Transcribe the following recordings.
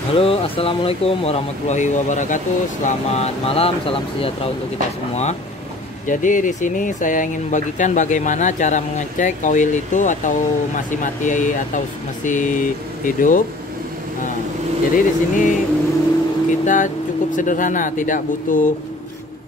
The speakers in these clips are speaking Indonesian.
Halo, assalamualaikum warahmatullahi wabarakatuh. Selamat malam, salam sejahtera untuk kita semua. Jadi di sini saya ingin membagikan bagaimana cara mengecek koil itu atau masih mati atau masih hidup. Nah, jadi di sini kita cukup sederhana, tidak butuh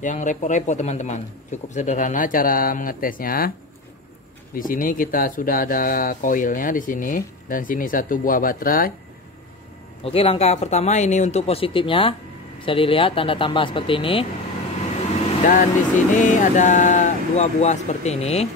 yang repot-repot teman-teman. Cukup sederhana cara mengetesnya. Di sini kita sudah ada koilnya di sini dan sini satu buah baterai Oke langkah pertama ini untuk positifnya. Bisa dilihat tanda tambah seperti ini. Dan di sini ada dua buah seperti ini.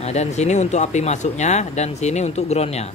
Nah, dan sini untuk api masuknya dan sini untuk groundnya.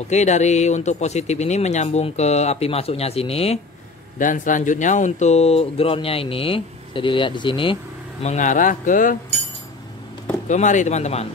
Oke dari untuk positif ini menyambung ke api masuknya sini. Dan selanjutnya untuk groundnya ini bisa dilihat di sini mengarah ke kemari teman-teman.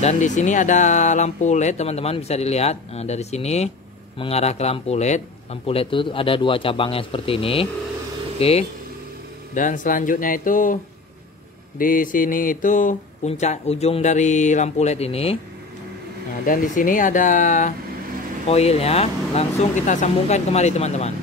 Dan di sini ada lampu led teman-teman bisa dilihat. Nah, dari sini mengarah ke lampu LED. Lampu LED itu ada dua cabangnya seperti ini. Oke. Dan selanjutnya itu di sini itu puncak ujung dari lampu LED ini. Nah, dan di sini ada koilnya. Langsung kita sambungkan kemari teman-teman.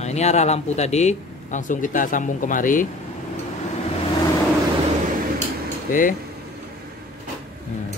Nah ini arah lampu tadi. Langsung kita sambung kemari. Oke. Hmm.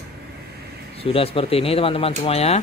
sudah seperti ini teman-teman semuanya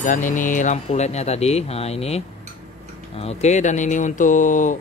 dan ini lampu lednya tadi. Nah ini. Nah, oke okay, dan ini untuk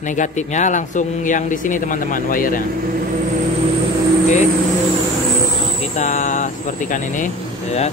negatifnya langsung yang di sini teman-teman wire-nya. Oke. Okay. nah, kita sepertikan ini ya.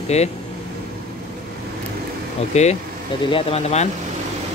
Oke. Oke okay. jadi lihat teman-teman.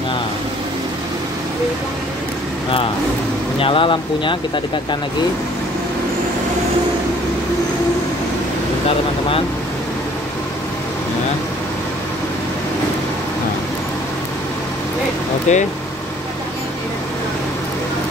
Nah. Nah menyala lampunya kita dekatkan lagi. Bentar teman-teman ya. nah. Oke.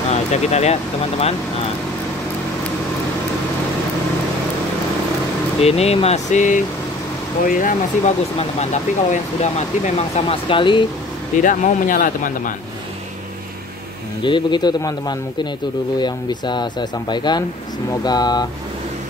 Nah bisa kita lihat teman-teman. Nah. ini masih koilnya masih bagus teman-teman. Tapi kalau yang sudah mati memang sama sekali tidak mau menyala teman-teman. Hmm, jadi begitu teman-teman. Mungkin itu dulu yang bisa saya sampaikan. Semoga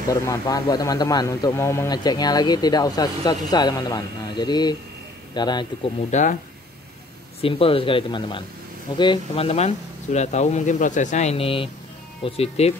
bermanfaat buat teman-teman. Untuk mau mengeceknya lagi tidak usah susah-susah teman-teman. Nah jadi caranya cukup mudah simple sekali teman-teman. Oke teman-teman sudah tahu mungkin prosesnya ini positif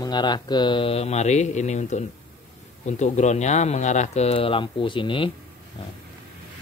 mengarah ke mari ini untuk untuk groundnya mengarah ke lampu sini. Nah,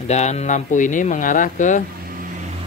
dan lampu ini mengarah ke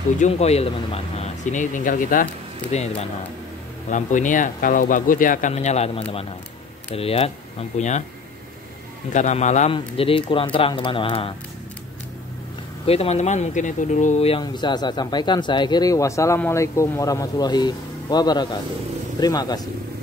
ujung koil teman-teman. Nah sini tinggal kita seperti ini teman-teman. Lampu ini ya kalau bagus dia akan menyala teman-teman. Terlihat lampunya. Ini karena malam jadi kurang terang teman-teman oke teman-teman mungkin itu dulu yang bisa saya sampaikan. Saya akhiri. Wassalamualaikum warahmatullahi wabarakatuh. Terima kasih